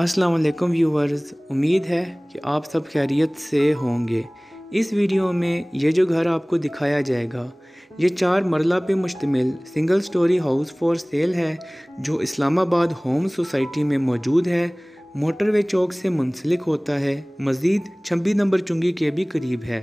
अस्सलाम वालेकुम व्यूवर्स। उम्मीद है कि आप सब खैरियत से होंगे। इस वीडियो में ये जो घर आपको दिखाया जाएगा, ये चार मरला पे मुश्तमिल single storey house for sale है, जो इस्लामाबाद होम सोसाइटी में मौजूद है। मोटरवे चौक से मुंसलिक होता है। मज़ीद छब्बीस नंबर चुंगी के भी करीब है।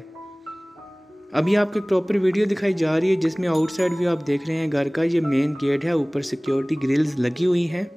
अभी आपको प्रॉपर वीडियो दिखाई जा रही है, जिसमें आउटसाइड व्यू आप देख रहे हैं, घर का ये मेन गेट है, ऊपर सिक्योरिटी ग्रिल्स लगी हुई हैं।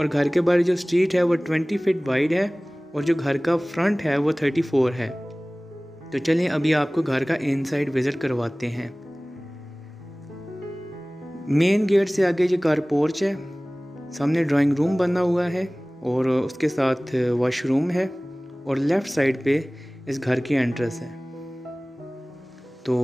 और घर के बाहर जो स्ट्रीट है, वो ट्वेंटी फिट वाइड है और जो घर का फ्रंट है, वो थर्टी फोर है। तो चलिए अभी आपको घर का इनसाइड विज़िट करवाते हैं। मेन गेट से आगे ये कार पोर्च है, सामने ड्राइंग रूम बना हुआ है और उसके साथ वॉशरूम है और लेफ़्ट साइड पे इस घर की एंट्रेंस है। तो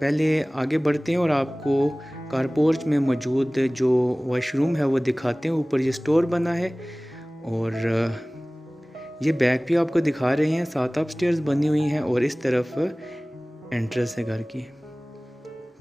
पहले आगे बढ़ते हैं और आपको कारपोर्च में मौजूद जो वॉशरूम है, वो दिखाते हैं। ऊपर ये स्टोर बना है और ये बैग भी आपको दिखा रहे हैं। सात आप स्टेयर्स बनी हुई हैं और इस तरफ़ एंट्रेंस है घर की।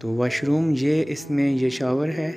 तो वॉशरूम ये इसमें ये शावर है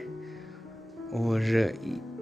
और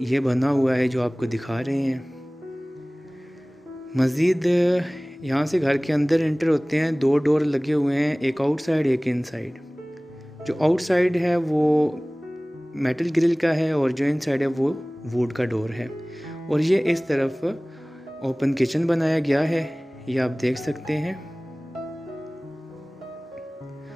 ये बना हुआ है जो आपको दिखा रहे हैं। मज़ीद यहाँ से घर के अंदर एंटर होते हैं, दो डोर लगे हुए हैं, एक आउटसाइड एक इनसाइड जो आउटसाइड है वो मेटल ग्रिल का है और जो इनसाइड है वो वुड का डोर है. और ये इस तरफ़ ओपन किचन बनाया गया है, ये आप देख सकते हैं.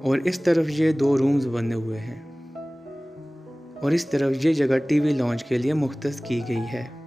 और इस तरफ़ ये दो रूम्स बने हुए हैं. और इस तरफ़ ये जगह टीवी लॉन्च के लिए मुख्त की गई है.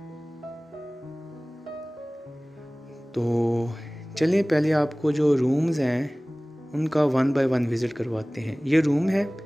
तो चलिए पहले आपको जो रूम्स हैं, उनका वन बाय वन विज़िट करवाते हैं। ये रूम है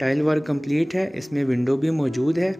टाइल वर्क कंप्लीट है, इसमें विंडो भी मौजूद है।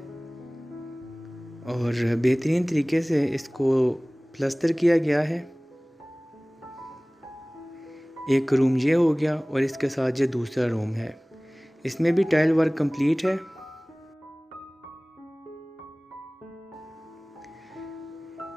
और बेहतरीन तरीके से इसको प्लस्तर किया गया है। एक रूम ये हो गया और इसके साथ ये दूसरा रूम है। इसमें भी टाइल वर्क कंप्लीट है।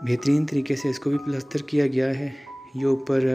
बेहतरीन तरीके से इसको भी प्लस्तर किया गया है। ये ऊपर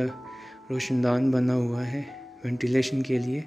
रोशनदान बना हुआ है वेंटिलेशन के लिए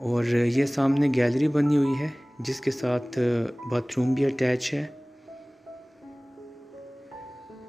और ये सामने गैलरी बनी हुई है जिसके साथ बाथरूम भी अटैच है।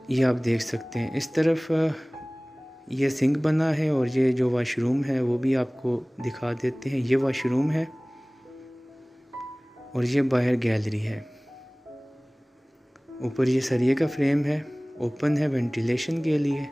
ये आप देख सकते हैं। इस तरफ़ ये सिंक बना है और ये जो वाशरूम है वो भी आपको दिखा देते हैं। ये वाशरूम है और ये बाहर गैलरी है। ऊपर ये सरिये का फ्रेम है। ओपन है वेंटिलेशन के लिए।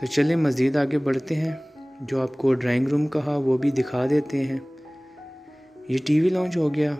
तो चलिए मज़ीद आगे बढ़ते हैं। जो आपको ड्राइंग रूम कहा, वो भी दिखा देते हैं। ये टीवी लॉन्च हो गया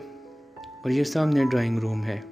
और ये सामने ड्राइंग रूम है।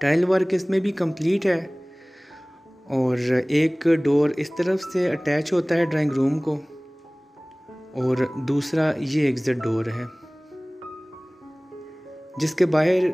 टाइल वर्क इसमें भी कंप्लीट है और एक डोर इस तरफ़ से अटैच होता है ड्राइंग रूम को और दूसरा ये एग्ज़िट डोर है। जिसके बाहर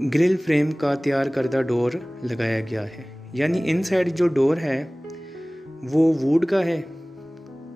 ग्रिल फ्रेम का तैयार करदा डोर लगाया गया है। यानी इनसाइड जो डोर है, वो वुड का है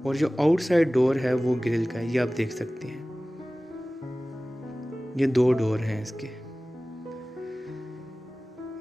और जो आउटसाइड डोर है, वो ग्रिल का है। ये आप देख सकते हैं। ये दो डोर हैं इसके।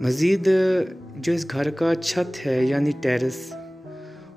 मज़ीद जो इस घर का छत है, यानी टेरेस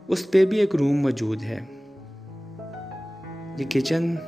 उस पे भी एक रूम मौजूद है। ये किचन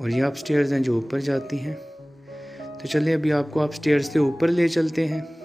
और ये आप स्टेयर्स हैं जो ऊपर जाती हैं। तो चलिए अभी आपको आप स्टेयर से ऊपर ले चलते हैं।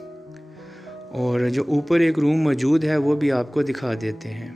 और जो ऊपर एक रूम मौजूद है, वो भी आपको दिखा देते हैं।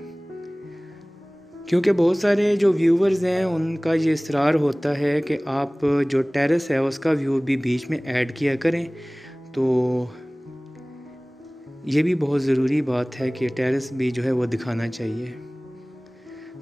क्योंकि बहुत सारे जो व्यूवर्स हैं, उनका ये इसरार होता है कि आप जो टेरेस है, उसका व्यू भी बीच में ऐड किया करें। तो ये भी बहुत ज़रूरी बात है कि टेरेस भी जो है, वो दिखाना चाहिए।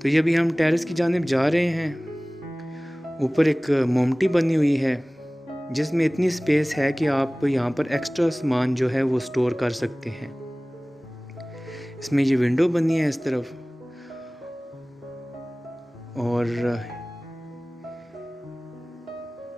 तो ये भी हम टेरेस की जानब जा रहे हैं। ऊपर एक मोमटी बनी हुई है, जिसमें इतनी स्पेस है कि आप यहाँ पर एक्स्ट्रा सामान जो है वो स्टोर कर सकते हैं। इसमें ये विंडो बनी है इस तरफ़। और,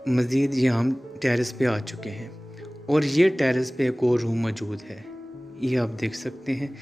मज़ीद ये हम टेरेस पे आ चुके हैं। और ये टेरेस पे एक और रूम मौजूद है। ये आप देख सकते हैं।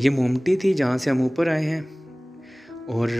ये मोमटी थी जहाँ से हम ऊपर आए हैं। और,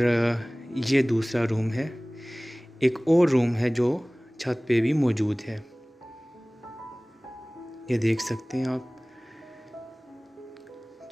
ये दूसरा रूम है। एक और रूम है जो छत पे भी मौजूद है। ये देख सकते हैं आप।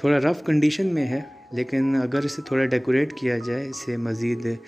थोड़ा रफ़ कंडीशन में है, लेकिन अगर इसे थोड़ा डेकोरेट किया जाए, इसे मज़ीद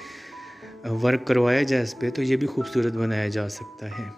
वर्क करवाया जाए इस पर तो ये भी खूबसूरत बनाया जा सकता है।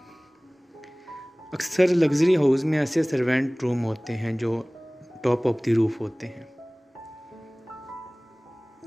अक्सर लग्जरी हाउस में ऐसे सर्वेंट रूम होते हैं जो टॉप ऑफ़ द रूफ होते हैं।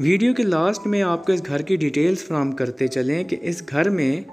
वीडियो के लास्ट में आपको इस घर की डिटेल्स फ्राहम करते चलें कि इस घर में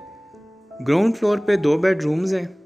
ग्राउंड फ्लोर पे दो बेडरूम्स हैं,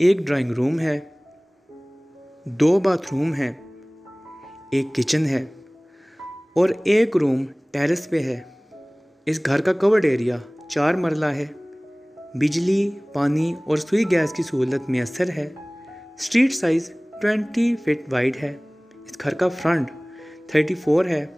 एक ड्राइंग रूम है, दो बाथरूम हैं, एक किचन है और एक रूम टेरेस पे है। इस घर का कवर्ड एरिया चार मरला है। बिजली, पानी और सुई गैस की सहूलत मैसर है। स्ट्रीट साइज़ 20 फिट वाइड है। इस घर का फ्रंट 34 है।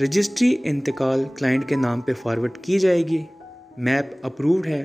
रजिस्ट्री इंतकाल क्लाइंट के नाम पे फॉरवर्ड की जाएगी। मैप अप्रूव्ड है।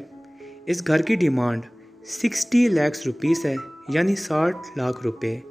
इस घर की डिमांड 60 लैक्स रुपीस है, यानी 60 लाख रुपए।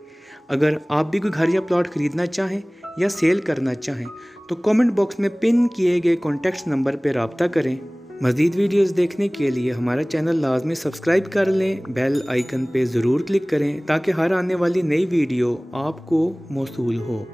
अगर आप भी कोई घर या प्लॉट ख़रीदना चाहें या सेल करना चाहें तो कमेंट बॉक्स में पिन किए गए कॉन्टैक्ट नंबर पर रबता करें। मज़ीद वीडियोस देखने के लिए हमारा चैनल लाजमी सब्सक्राइब कर लें। बेल आइकन पे ज़रूर क्लिक करें ताकि हर आने वाली नई वीडियो आपको मौसू हो।